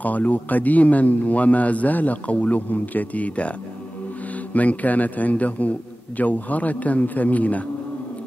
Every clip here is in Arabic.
قالوا قديما وما زال قولهم جديدا. من كانت عنده جوهرة ثمينة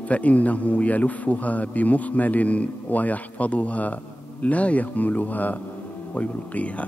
فإنه يلفها بمخمل ويحفظها لا يهملها ويلقيها.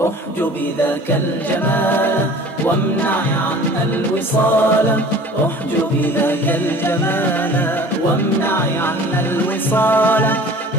احجب ذاك الجمال. وامنع عنا الوصال. احجب ذاك الجمال. وامنع عنا الوصال.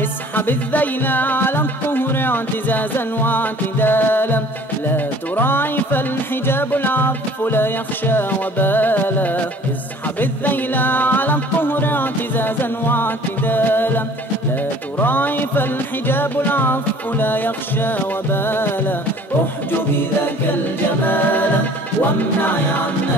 اسحب الذيل على الطهر اعتزازا واعتدالا. لا تراعي فالحجاب العف لا يخشى وبالا. اسحب الذيل على الطهر اعتزازا واعتدالا. لا تراعي فالحجاب العف لا يخشى وبالا احجب ذاك الجمال وامنع عنا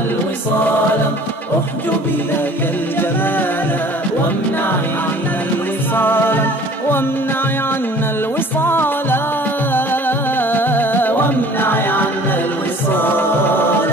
الوصال. احجب ذاك الجمال وامنع عنا الوصال. وامنع عنا الوصال. وامنع عنا الوصال.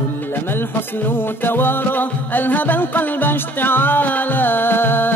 كلما الحسن توارى ألهب القلب اشتعالا.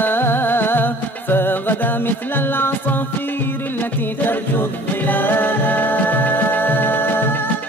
فغدا مثل العصافير التي ترجو الظلالا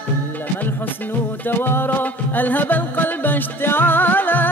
كلما الحسن توارى ألهب القلب اشتعالا.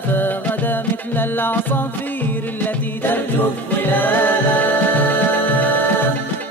فغدا مثل العصافير التي ترجو الظلالا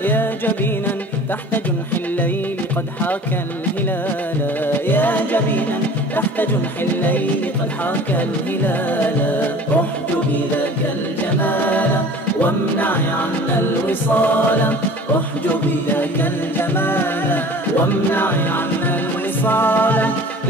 يا جبينا تحت جنح الليل قد حاك الهلال. يا جبينا تحت جنح الليل قد حاك الهلال. وامنع عنا الوصال احجب ذاك الجمال. وامنع عنا الوصال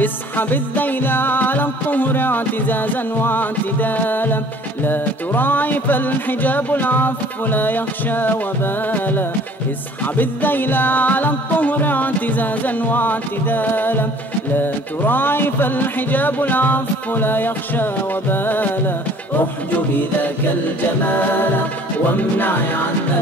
اسحب الذيل على الطهر اعتزازا واعتدالا. لا تراعي فالحجاب العف لا يخشى وبالا. اسحب الذيل على الطهر اعتزازا واعتدالا. لا تراعي فالحجاب العف لا يخشى وبالا. احجب ذاك الجمال وامنع عنا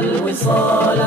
الوصال.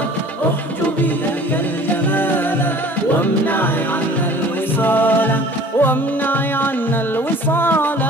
احجب ذاك الجمال وامنع عنا الوصال. وامنع عنا الوصال.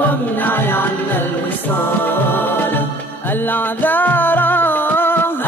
وامنع عنا الوصال. العذارى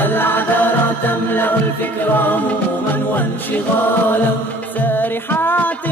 العذارى تملأ الفكر هموما وانشغالا سارحات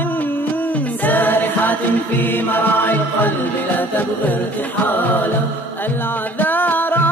سارحات في مرعى القلب لا تبغي ارتحالا العذارى.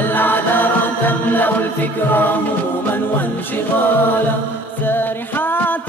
العذارى تملأ الفكر هموما وانشغالا. سارحات.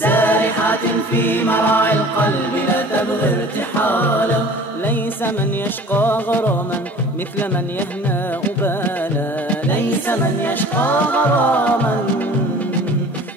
سارحات في مرعى القلب لا تبغي ارتحالا ليس من يشقى غراما مثل من يهنى أبالا. ليس من يشقى غراما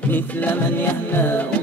مثل من يهنى أبالا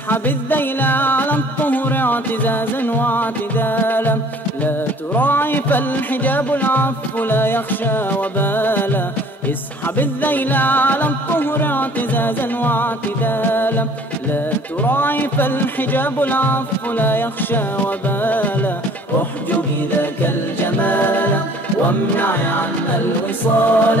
اسحب الذيل على الطهر اعتزازا واعتدالا. لا تراعي فالحجاب العف لا يخشى وبالا. اسحب الذيل على الطهر اعتزازا واعتدالا. لا تراعي فالحجاب العف لا يخشى وبالا. احجب ذاك الجمال وامنع عنا الوصال.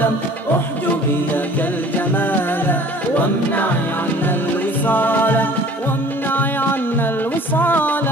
احجب ذاك الوصال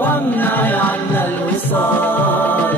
وامنع عنا الوصال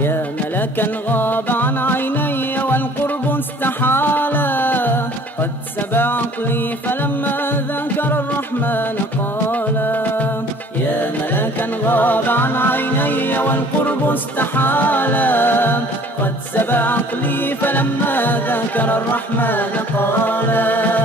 يا ملكا غاب عن عيني والقرب استحالا قد سبع عقلي فلما ذكر الرحمن قالا يا ملكا غاب عن عيني والقرب استحالا قد سبع عقلي فلما ذكر الرحمن قالا